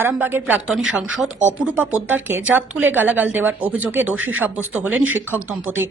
আরামবাগের প্রাক্তন সাংসদ অপরূপা পোদ্দারকে জাত তুলে গালাগাল দেওয়ার অভিযোগে দোষী সাব্যস্ত হলেন শিক্ষক দম্পতি।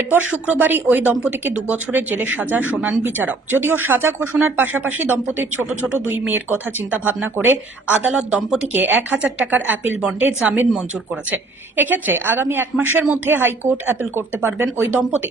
এরপর শুক্রবারই ওই দম্পতিকে দুবছরের জেলে সাজা শোনান বিচারক। যদিও সাজা ঘোষণার পাশাপাশি দম্পতির ছোট ছোট দুই মেয়ের কথা চিন্তা ভাবনা করে আদালত দম্পতিকে এক হাজার টাকার অ্যাপিল বন্ডে জামিন মঞ্জুর করেছে। এক্ষেত্রে আগামী এক মাসের মধ্যে হাইকোর্ট অ্যাপিল করতে পারবেন ওই দম্পতি।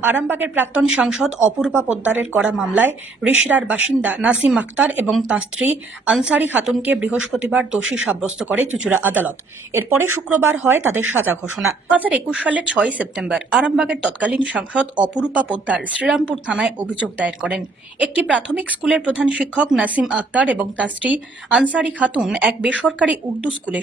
আরামবাগের প্রাক্তন সাংসদ অপরূপা পোদ্দারের করা মামলায় রিশরার বাসিন্দা নাসিম আক্তার এবং তাঁর স্ত্রী আনসারি খাতুনকে বৃহস্পতিবার দোষী সাব্যস্ত করে চুচুড়া আদালত। এরপরে শুক্রবার হয় তাদের সাজা ঘোষণা। দু হাজার একুশ সালের ছয় সেপ্টেম্বর আরামবাগের তৎকালীন সাংসদ অপরূপা পোদ্দার শ্রীরামপুর থানায় অভিযোগ দায়ের করেন। একটি প্রাথমিক স্কুলের প্রধান শিক্ষক নাসিম আক্তার এবং তার স্ত্রী আনসারি খাতুন এক বেসরকারি উর্দু স্কুলের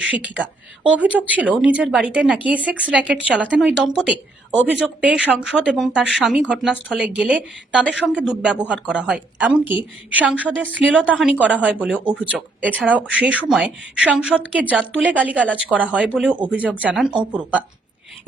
শিক্ষিকা। অভিযোগ ছিল, নিজের বাড়িতে নাকি সেক্স র্যাকেট চালাতেন ওই দম্পতি? অভিযোগ পেয়ে সাংসদ এবং তার স্বামী ঘটনাস্থলে গেলে তাদের সঙ্গে দুর্ব্যবহার করা হয়। এমনকি সাংসদের শ্লীলতাহানি করা হয় বলেও অভিযোগ। এছাড়াও সে সময় সাংসদকে জাত তুলে গালিগালাজ করা হয় বলেও অভিযোগ জানান অপরূপা।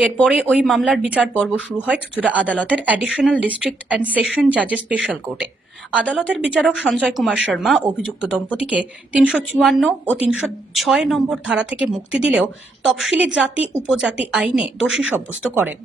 এরপরে ওই মামলার বিচার পর্ব শুরু হয় চুচুড়া আদালতের অ্যাডিশনাল ডিস্ট্রিক্ট অ্যান্ড সেশন জাজের স্পেশাল কোর্টে আদালতের বিচারক সঞ্জয় কুমার শর্মা অভিযুক্ত দম্পতিকে তিনশো চুয়ান্ন ও তিনশো ছয় নম্বর ধারা থেকে মুক্তি দিলেও তফসিলি জাতি, উপজাতি আইনে দোষী সাব্যস্ত করেন।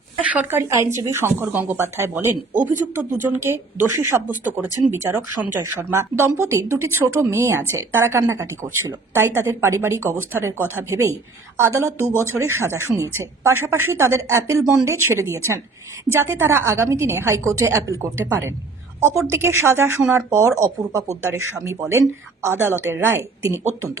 সরকারি আইনজীবী শঙ্কর গঙ্গোপাধ্যায় বলেন, অভিযুক্ত দুজনকে দোষী সাব্যস্ত করেছেন বিচারক সঞ্জয় শর্মা। দম্পতির দুটি ছোট মেয়ে আছে, তারা কান্নাকাটি করছিল। তাই তাদের পারিবারিক অবস্থানের কথা ভেবেই আদালত দু বছরের সাজা শুনিয়েছে। পাশাপাশি তাদের অ্যাপিল বন্ডে ছেড়ে দিয়েছেন, যাতে তারা আগামী দিনে হাইকোর্টে অ্যাপিল করতে পারেন। অপরদিকে সাজা শোনার পর অপরূপা পোদ্দারের স্বামী বলেন, আদালতের রায় তিনি অত্যন্ত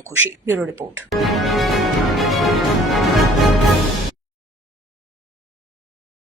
খুশি। Bureau report.